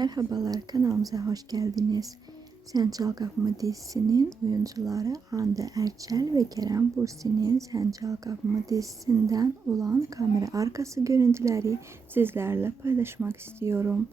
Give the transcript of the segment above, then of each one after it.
Merhabalar kanalımıza hoş geldiniz. Sen Çal Kapımı dizisinin oyuncuları Hande Erçel ve Kerem Bursi'nin Sen Çal Kapımı dizisinden olan kamera arkası görüntüleri sizlerle paylaşmak istiyorum.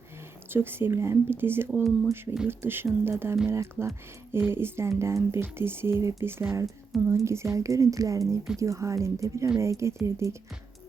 Çok sevilen bir dizi olmuş ve yurt dışında da merakla e, izlenilen bir dizi ve bizler de onun güzel görüntülerini video halinde bir araya getirdik.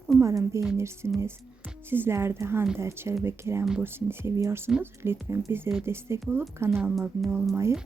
Umarım beğenirsiniz. Sizler de Hande Erçel ve Kerem Bursin'i seviyorsunuz. Lütfen bizlere destek olup kanalıma abone olmayı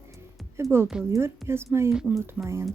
ve bol bol yorum yazmayı unutmayın.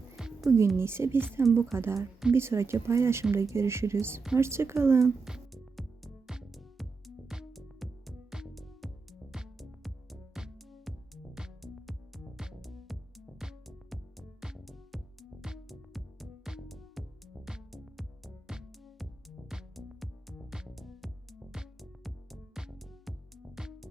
Bugün ise bizden bu kadar. Bir sonraki paylaşımda görüşürüz. Hoşçakalın.